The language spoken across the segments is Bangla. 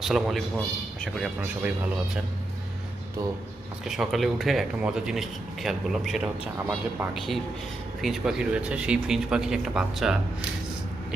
আসসালামু আলাইকুম। আশা করি আপনারা সবাই ভালো আছেন। তো আজকে সকালে উঠে একটা মজার জিনিস খেয়াল করলাম সেটা হচ্ছে আমার যে পাখি ফিঞ্চ পাখি রয়েছে সেই ফিঞ্চ পাখির একটা বাচ্চা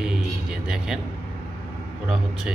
এই যে দেখেন ওরা হচ্ছে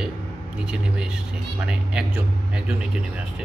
নিচে নেমে এসেছে মানে একজন একজন নিচে নেমে আসছে।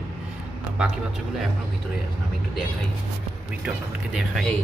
আর বাকি বাচ্চাগুলো এখনও ভিতরে আছে আমি একটু দেখাই আমি একটু আপনাদেরকে দেখাই। এই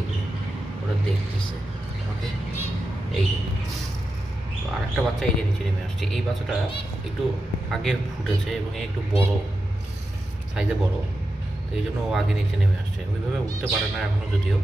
ওরা দেখতেছে। আমাকে এই আর একটা বাচ্চা এই যে নিচে নেমে আসছে। এই বাচ্চাটা একটু আগে ফুটেছে এবং একটু বড় সাইজে বড়। তো এই জন্য ও আগে নিচে নেমে আসছে। ওইভাবে উঠতে পারে না এখনও যদিও।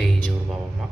এই যে ওর বাবা মা,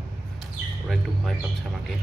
ওরা একটু ভয় পাচ্ছে আমাকে।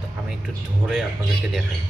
তো আমি একটু ধরে আপনাদেরকে দেখাই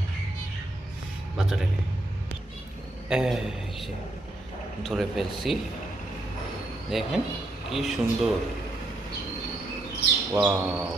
বাচ্চাটাকে। ধরে ফেলছি। দেখেন কি সুন্দর। ওয়াও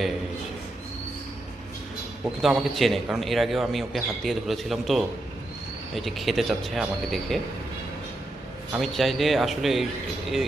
এই। ও কিন্তু আমাকে চেনে, কারণ এর আগেও আমি ওকে হাত দিয়ে ধরেছিলাম তো। যে খেতে চাচ্ছে আমাকে দেখে। আমি চাইলে আসলে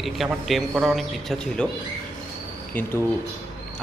একে আমার টেম করা অনেক ইচ্ছা ছিল। কিন্তু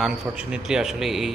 আনফর্চুনেটলি আসলে এই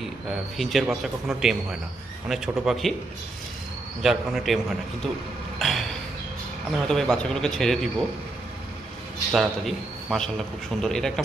ফিঞ্চের বাচ্চা কখনো টেম হয় না। অনেক ছোট পাখি, যার কারণে টেম হয় না। কিন্তু আমি হয়তো এই বাচ্চাগুলোকে ছেড়ে দিব। তাড়াতাড়ি মার্শাল্লাহ খুব সুন্দর। এটা একটা,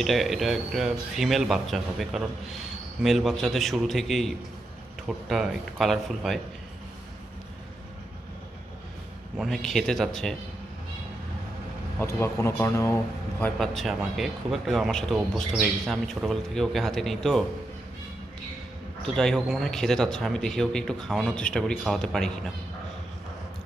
এটা এটা একটা ফিমেল বাচ্চা হবে, কারণ মেল বাচ্চাদের শুরু থেকেই ঠোঁটটা একটু কালারফুল হয়। মনে হয় খেতে যাচ্ছে অথবা কোনো কারণেও ভয় পাচ্ছে আমাকে। খুব একটা আমার সাথে অভ্যস্ত হয়ে গেছে, আমি ছোটোবেলা থেকে ওকে হাতে নিই তো। তো যাই হোক, মনে হয় খেতে চাচ্ছে, আমি দেখি ওকে একটু খাওয়ানোর চেষ্টা করি, খাওয়াতে পারি কি না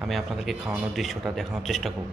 আমি আপনাদেরকে খাওয়ানোর দৃশ্যটা দেখানোর চেষ্টা করব।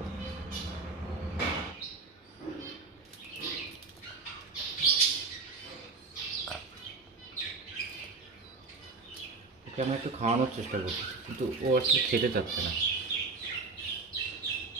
ওকে আমি একটু খাওয়ানোর চেষ্টা করছি কিন্তু ও আসলে খেতে চাচ্ছে না।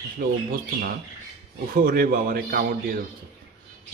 আসলে অভ্যস্ত না ওরে বাবারে কামড় দিয়ে ধরছে।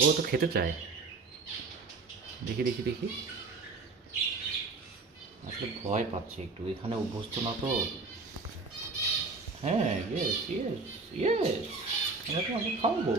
ও তো খেতে চায়। দেখি দেখি দেখি। আসলে ভয় পাচ্ছে একটু এখানে অভ্যস্ত না তো। হ্যাঁ ইয়েস ইয়েস ইয়েস আমরা তো আমাকে খাওয়াবো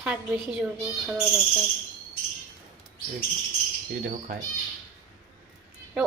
থাক বেশি জোর করে খাওয়া দরকার। এই যে দেখো খায়।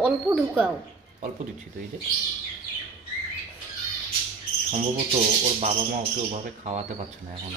অল্প ঢুকাও। অল্প দিচ্ছি তো এই যে। সম্ভবত ওর বাবা মা ওকে ওভাবে খাওয়াতে পারছে না এখন।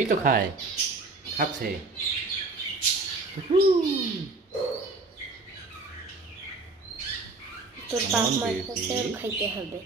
এই তো খায়। খাচ্ছে। তোর বাপ কেমন মার কাছে খাইতে হবে।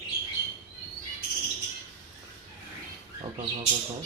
খাও খাও খাও খাও।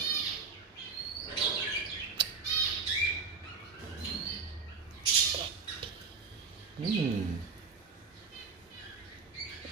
হুম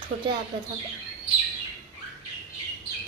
ঠোঁটে আপে থাক।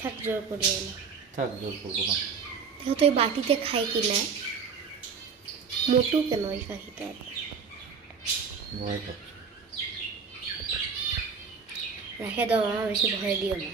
থাক জোর করিও না থাক জোর করব না। দেখো তো বাটিতে খাই কি না? মোটু কেন ওই পাখিটা ভয় পাচ্ছি। রেখে দাও আমার বেশি ভয় দিও না।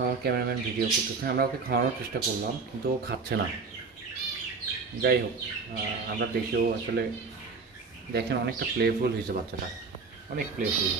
আমার ক্যামেরাম্যান ভিডিও করতেছে। আমরা ওকে খাওয়ানোর চেষ্টা করলাম কিন্তু ও খাচ্ছে না। যাই হোক আমরা দেখেও আসলে দেখেন অনেকটা প্লেফুল হয়েছে বাচ্চাটা। অনেক প্লেফুল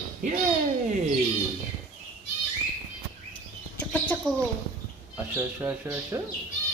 আসো আসো আসো আসো।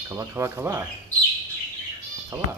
খাবা খাবা খাবা। খাবা।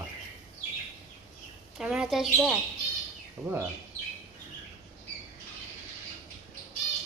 আমার হাতে আসবে? খাবা হ্যাঁ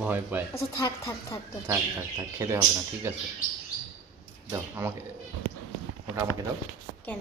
ভয় পায়। আচ্ছা থাক থাক থাক থাক থাক থাক খেতে হবে না ঠিক আছে। দাও আমাকে ওটা আমাকে দাও। কেন।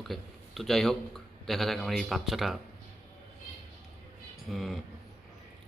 ওকে তো যাই হোক দেখা যাক আমার এই বাচ্চাটা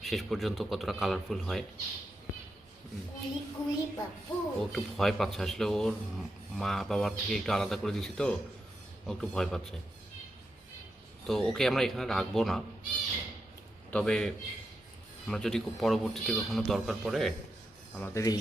শেষ পর্যন্ত কতটা কালারফুল হয়। ও একটু ভয় পাচ্ছে আসলে ওর মা বাবার থেকে একটু আলাদা করে দিছি তো ও একটু ভয় পাচ্ছে। তো ওকে আমরা এখানে রাখব না। তবে আমরা যদি পরবর্তীতে কখনো দরকার পড়ে আমাদের এই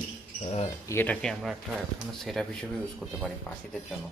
ইয়েটাকে আমরা একটা এখানে সেট আপ হিসেবে ইউজ করতে পারি পাখিদের জন্য।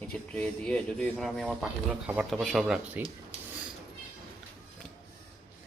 নিচে ট্রে দিয়ে যদি এখানে আমি আমার পাখিগুলোর খাবার টাবার সব রাখছি।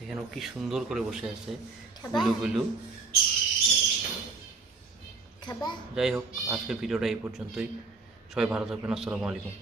এখানে কি সুন্দর করে বসে আছে? গুলু গুলু যাই হোক আজকের ভিডিওটা এই পর্যন্তই। সবাই ভালো থাকবেন আসসালামু আলাইকুম।